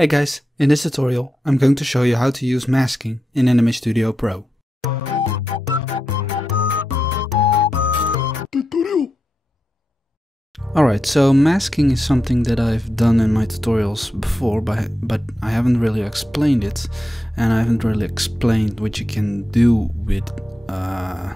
Hey guys, in this tutorial I'm going to show you how to use masking in Anime Studio Pro. Tutorial. Alright, so masking is something that I've done in my tutorials before, but, but I haven't really explained it, and I haven't really explained what you can do with uh,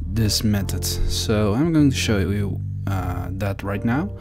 this method. So I'm going to show you uh, that right now.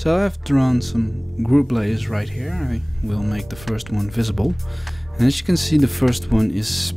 So I've drawn some group layers right here. I will make the first one visible. And as you can see, the first one is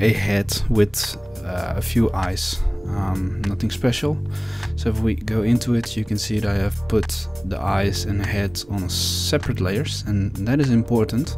a head with uh, a few eyes. Um, nothing special. So if we go into it, you can see that I have put the eyes and the head on separate layers, and that is important.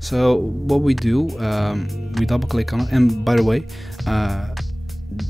So what we do, um, we double click on it, and by the way, uh,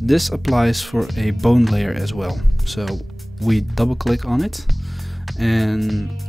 this applies for a bone layer as well. So we double click on it and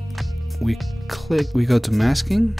we click we go to masking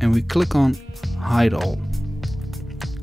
and we click on hide all.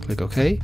Click OK.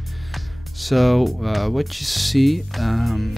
So uh, what you see um,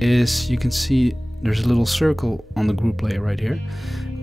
is you can see there's a little circle on the group layer right here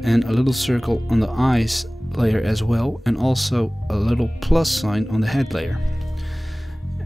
and a little circle on the eyes layer as well and also a little plus sign on the head layer.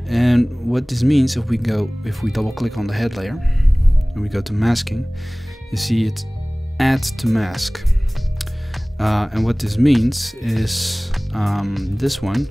And what this means if we go if we double click on the head layer and we go to masking you see it add to mask. Uh, and what this means is um, this one,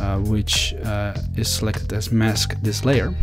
uh, which uh, is selected as mask this layer.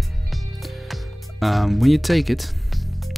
Um, when you take it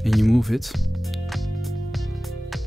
and you move it,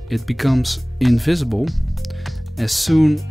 it becomes invisible as soon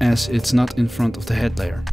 as it's not in front of the head layer.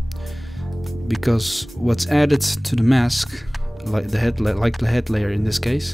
Because what's added to the mask, like the head, like the head layer in this case,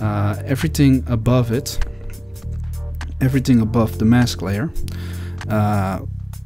uh, everything above it everything above the mask layer. Uh,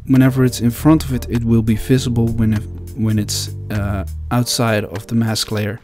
whenever it's in front of it, it will be visible when, when it's uh, outside of the mask layer,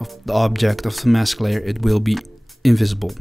of the object of the mask layer, it will be invisible.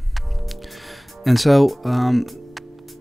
And so um,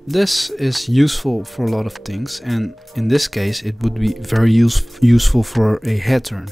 this is useful for a lot of things and in this case it would be very use useful for a head turn.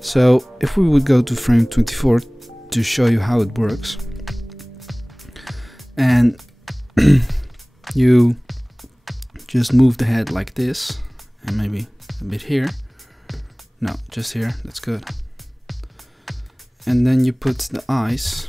So if we would go to frame 24 to show you how it works and you just move the head like this and maybe a bit here. No just here. That's good. And then you put the eyes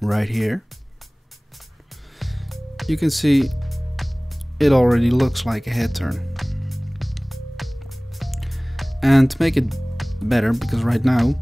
right here. You can see it already looks like a head turn. And to make it better because right now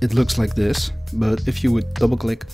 it looks like this but if you would double click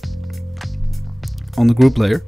on the group layer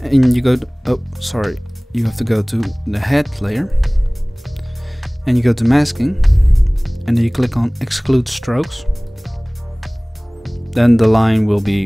and you go to, oh sorry you have to go to the head layer and you go to masking and then you click on exclude strokes. Then the line will be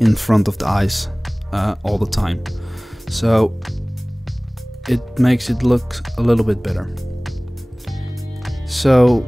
in front of the eyes uh, all the time. So it makes it look a little bit better. So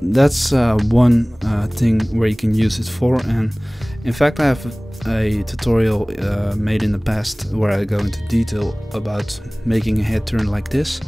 that's uh, one uh, thing where you can use it for and in fact I have a tutorial uh, made in the past where I go into detail about making a head turn like this.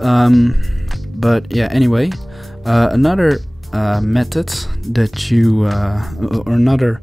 Um, but yeah, anyway, uh, another uh, method that you, uh, or another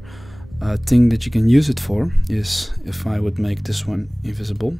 uh, thing that you can use it for is, if I would make this one invisible,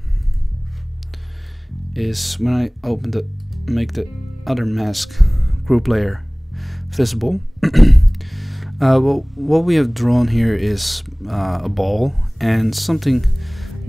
is when I open the, make the other mask group layer visible, Uh, well, what we have drawn here is uh, a ball and something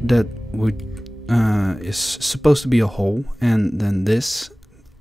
that would uh, is supposed to be a hole and then this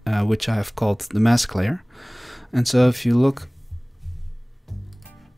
uh, which I have called the mask layer. And so if you look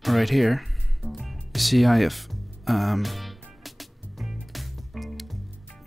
right here you see I have um,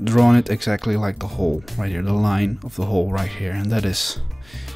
drawn it exactly like the hole right here the line of the hole right here. And that is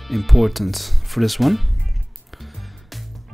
important for this one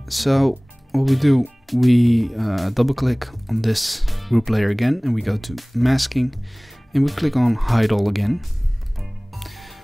so what we do, we uh, double click on this group layer again and we go to masking and we click on hide all again.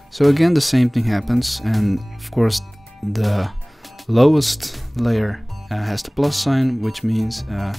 So again the same thing happens and of course the lowest layer uh, has the plus sign which means uh,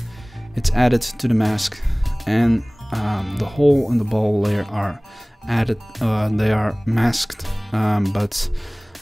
it's added to the mask and um, the hole and the ball layer are added, uh, they are masked um, but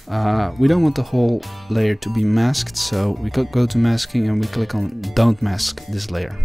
uh, we don't want the hole layer to be masked, so we go to masking and we click on don't mask this layer.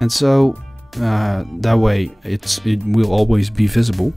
and so uh, that way it's it will always be visible.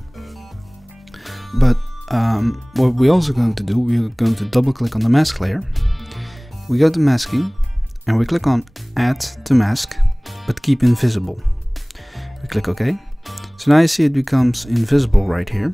But um, what we're also going to do we're going to double click on the mask layer. We go to masking and we click on add to mask but keep invisible. We click ok. So now you see it becomes invisible right here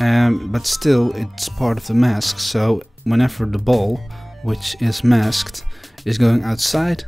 um, but still it's part of the mask so whenever the ball which is masked is going outside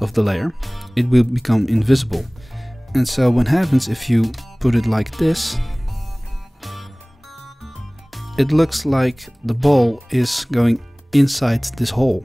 of the layer it will become invisible. And so what happens if you put it like this? It looks like the ball is going inside this hole.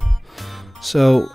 So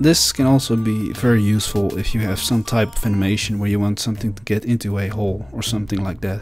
this can also be very useful if you have some type of animation where you want something to get into a hole or something like that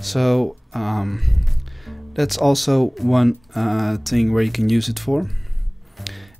so um, that's also one uh, thing where you can use it for.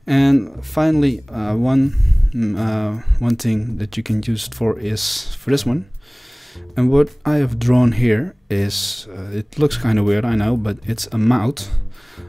And finally uh, one mm, uh, one thing that you can use it for is for this one. And what I have drawn here is uh, it looks kind of weird I know but it's a mouth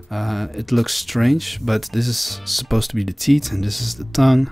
uh, it looks strange but this is supposed to be the teeth and this is the tongue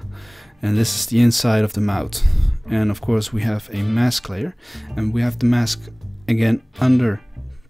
and this is the inside of the mouth and of course we have a mask layer and we have the mask again under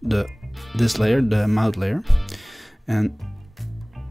the this layer the mouth layer. And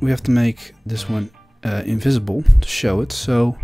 we have to make this one uh, invisible to show it. So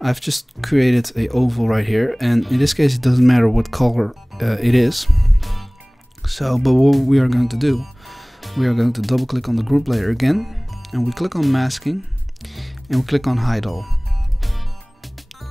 I've just created a oval right here. And in this case it doesn't matter what color uh, it is. So but what we are going to do we are going to double click on the group layer again. And we click on masking. And we click on hide all.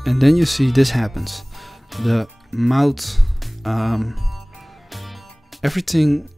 And then you see this happens. The mouth um, everything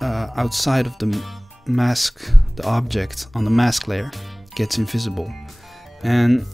uh, outside of the mask the object on the mask layer gets invisible. And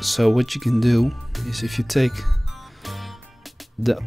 so what you can do is if you take the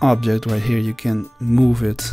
object right here you can move it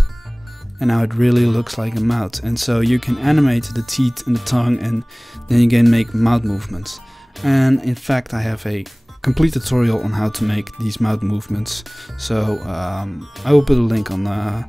and now it really looks like a mouth and so you can animate the teeth and the tongue and then you can make mouth movements. And in fact I have a complete tutorial on how to make these mouth movements. So um, I will put a link on uh,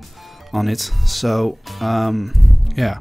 on it. So um, yeah.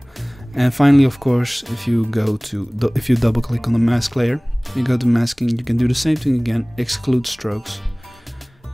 And finally of course if you go to if you double click on the mask layer you go to masking you can do the same thing again exclude strokes.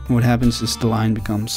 And what happens is the line becomes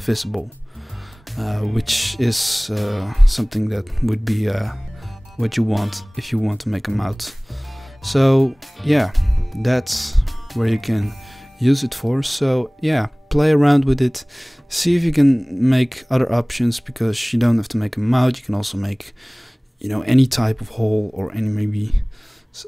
visible uh, which is uh, something that would be uh, what you want if you want to make a mouth. So yeah that's where you can use it for. So yeah play around with it. See if you can make other options because you don't have to make a mouth you can also make you know any type of hole or any maybe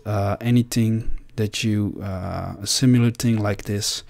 uh, anything that you uh, a similar thing like this.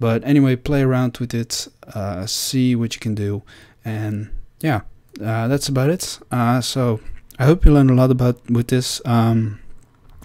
But anyway play around with it uh, see what you can do. And yeah uh, that's about it. Uh, so I hope you learned a lot about with this. Um,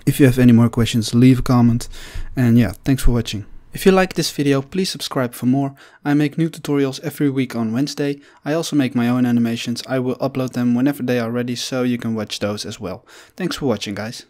if you have any more questions leave a comment and yeah thanks for watching if you like this video, please subscribe for more. I make new tutorials every week on Wednesday. I also make my own animations. I will upload them whenever they are ready so you can watch those as well. Thanks for watching guys.